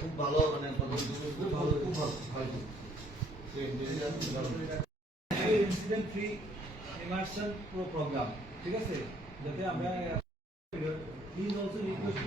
খুব ভালো মানে খুব ভালো খুব ভালো incident free immersion pro program ঠিক আছে যাতে আমরা please also request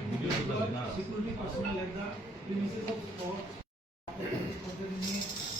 security personnel at the premises of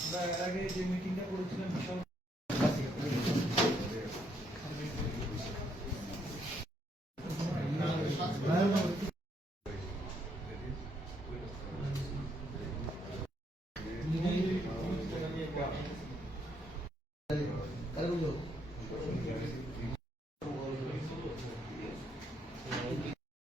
আমরা এর আগে যে মিটিংটা করেছিলাম বিশাল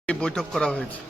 বৈঠক করা হয়েছে।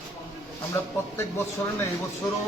আমরা প্রত্যেক বছরে না, এই বছরও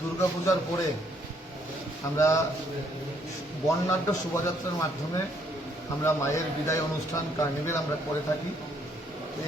দুর্গাপূজার পরে আমরা বর্ণাঢ্য শোভাযাত্রার মাধ্যমে আমরা মায়ের বিদায় অনুষ্ঠান, কার্নিভেল আমরা করে থাকি।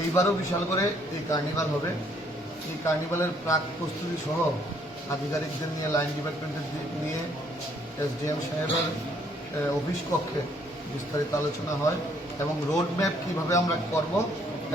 এইবারও বিশাল করে এই কার্নিভাল হবে। এই কার্নিভালের প্রাক প্রস্তুতি সহ আধিকারিকদের নিয়ে লাইন ডিপার্টমেন্টের নিয়ে এসডিএম সাহেবের অফিস কক্ষে বিস্তারিত আলোচনা হয় এবং রোড ম্যাপ কীভাবে আমরা করব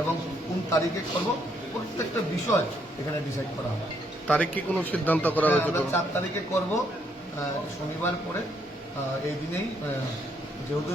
এবং কোন তারিখে করব প্রত্যেকটা বিষয় এখানে ডিসাইড করা হবে তারিখ কি কোনো সিদ্ধান্ত করা হয়েছে আমরা চার তারিখে করব শনিবার পরে এই দিনেই যেহেতু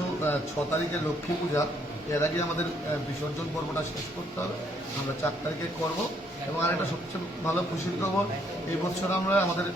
ছ তারিখে লক্ষ্মী পূজা এর আগে আমাদের বিসর্জন পর্বটা শেষ করতে হবে আমরা চার তারিখে করব। এবং আরেকটা সবচেয়ে ভালো খুশির খবর এই বছর আমরা আমাদের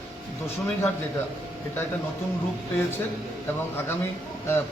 দশমী ঘাট যেটা এটা একটা নতুন রূপ পেয়েছে এবং আগামী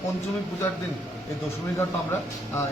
পঞ্চমী পূজার দিন এই দশমী ঘাট আমরা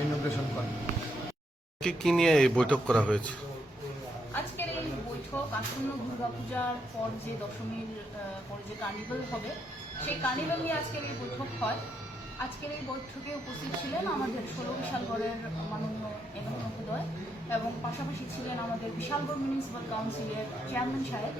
ইনোগ্রেশন করি কি কি নিয়ে এই বৈঠক করা হয়েছে? আজকের এই বৈঠক আসন্ন দুর্গাপূজার পর যে দশমীর পরে যে কার্নিভাল হবে সেই কার্নিভাল নিয়ে আজকের এই বৈঠক হয়। আজকের এই বৈঠকে উপস্থিত ছিলেন আমাদের ষোলো বিশালগড়ের মাননীয় এমএল মহোদয় এবং পাশাপাশি ছিলেন আমাদের বিশালগড় মিউনিসিপ্যাল কাউন্সিলের চেয়ারম্যান সাহেব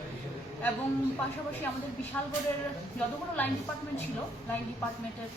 এবং পাশাপাশি আমাদের বিশালগড়ের যতগুলো লাইন ডিপার্টমেন্ট ছিল লাইন ডিপার্টমেন্টের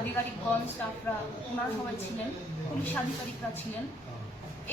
আধিকারিকগণ স্টাফরা ওনারা সবাই ছিলেন, পুলিশ আধিকারিকরা ছিলেন।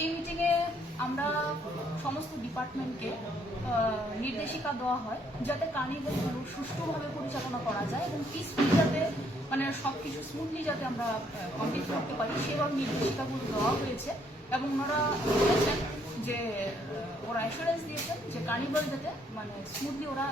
এই মিটিংয়ে আমরা সমস্ত ডিপার্টমেন্টকে নির্দেশিকা দেওয়া হয় যাতে কার্নিভেলগুলো সুষ্ঠুভাবে পরিচালনা করা যায় এবং পিসফুল যাতে মানে সব কিছু স্মুথলি যাতে আমরা কমপ্লিট করতে পারি, সেভাবে নির্দেশিকাগুলো দেওয়া হয়েছে এবং ওনারা বলেছেন যে ওরা অ্যাসুরেন্স দিয়েছেন যে কার্নিভাল যাতে মানে স্মুথলি ওরা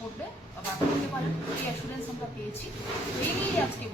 করবে বা করতে পারেন এই অ্যাসুরেন্স আমরা পেয়েছি। এই নিয়েই আজকে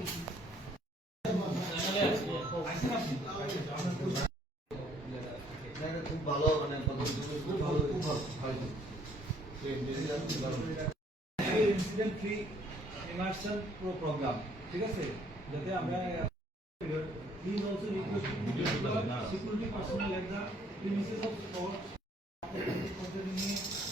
ইনসিডেন্ট ফ্রি প্রো প্রোগ্রাম ঠিক আছে? যাতে আমরা please also security personnel at the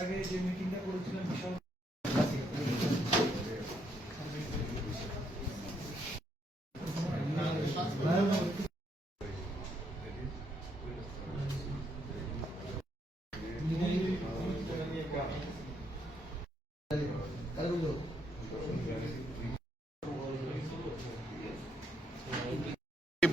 আগে যে মিটিংটা করেছিলাম, বিশাল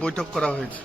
বৈঠক করা হয়েছে।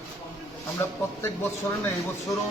আমরা প্রত্যেক বছরে না, এই বছরও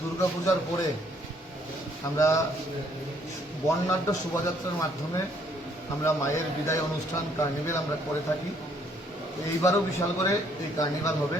দুর্গাপূজার পরে আমরা বর্ণাঢ্য শোভাযাত্রার মাধ্যমে আমরা মায়ের বিদায় অনুষ্ঠান কার্নিভেল আমরা করে থাকি। এইবারও বিশাল করে এই কার্নিভাল হবে।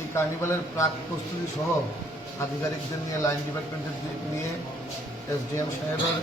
এই কার্নিভালের প্রাক প্রস্তুতি সহ আধিকারিকদের নিয়ে লাইন ডিপার্টমেন্টের নিয়ে এসডিএম সাহেবের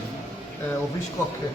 অফিস কক্ষে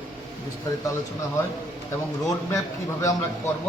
বিস্তারিত আলোচনা হয় এবং রোড ম্যাপ কীভাবে আমরা করব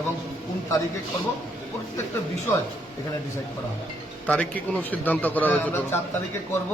এবং কোন তারিখে করব প্রত্যেকটা বিষয় এখানে ডিসাইড করা হবে। তারিখ কি কোনো সিদ্ধান্ত করা হয়েছে আমরা চার তারিখে করব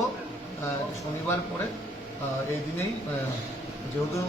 শনিবার পরে এই দিনেই যেহেতু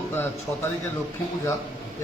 ছ তারিখে লক্ষ্মী পূজা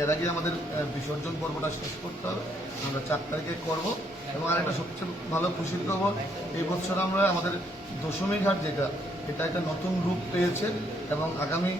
এর আগে আমাদের বিসর্জন পর্বটা শেষ করতে হবে আমরা চার তারিখে করব। এবং আরেকটা সবচেয়ে ভালো খুশির খবর এই বছর আমরা আমাদের দশমী ঘাট যেটা এটা একটা নতুন রূপ পেয়েছে এবং আগামী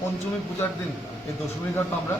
পঞ্চমী পূজার দিন এই দশমী ঘাট আমরা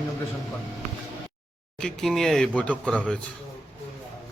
ইনোগ্রেশন করব। কি কি নিয়ে এই বৈঠক করা হয়েছে?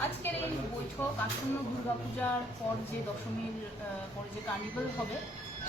আজকের এই বৈঠক আসন্ন দুর্গাপূজার পর যে দশমীর পরে যে কার্নিভাল হবে,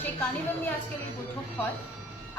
সেই কার্নিভাল নিয়ে আজকের এই বৈঠক হয়।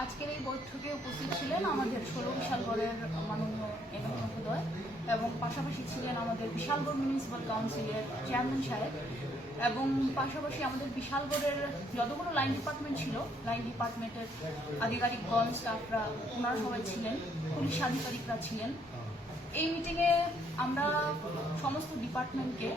আজকের এই বৈঠকে উপস্থিত ছিলেন আমাদের ষোলো বিশালগড়ের মাননীয় এমএল মহোদয় এবং পাশাপাশি ছিলেন আমাদের বিশালগড় মিউনিসিপ্যাল কাউন্সিলের চেয়ারম্যান সাহেব এবং পাশাপাশি আমাদের বিশালগড়ের যতগুলো লাইন ডিপার্টমেন্ট ছিল লাইন ডিপার্টমেন্টের আধিকারিকগণ স্টাফরা ওনারা সবাই ছিলেন, পুলিশ আধিকারিকরা ছিলেন। এই মিটিংয়ে আমরা সমস্ত ডিপার্টমেন্টকে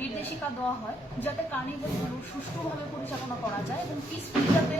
নির্দেশিকা দেওয়া হয়, যাতে কার্নিভেলগুলো সুষ্ঠুভাবে পরিচালনা করা যায় এবং পিসফুলি যাতে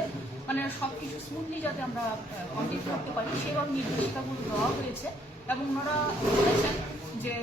মানে সব কিছু স্মুথলি যাতে আমরা কন্টিনিউ করতে পারি, সেরকম নির্দেশিকাগুলো দেওয়া হয়েছে। এবং ওনারা বলেছেন যে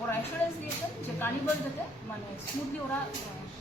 ওরা অ্যাসুরেন্স দিয়েছেন যে কার্নিভাল যাতে মানে স্মুথলি ওরা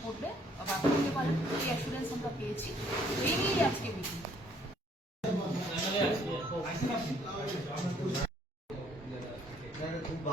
করবে বা করতে পারেন এই অ্যাসুরেন্স আমরা পেয়েছি। এই আজকে মিটিং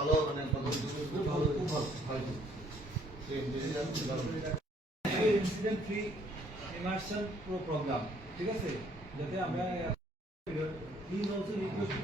ভালো মানে খুব ভালো খুব ভালো। Incident free immersion pro program ঠিক আছে? যাতে আমরা please also request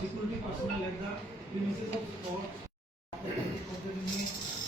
security personnel at the premises of store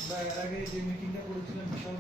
বা এর আগে যে মিটিংটা করেছিলাম বিশাল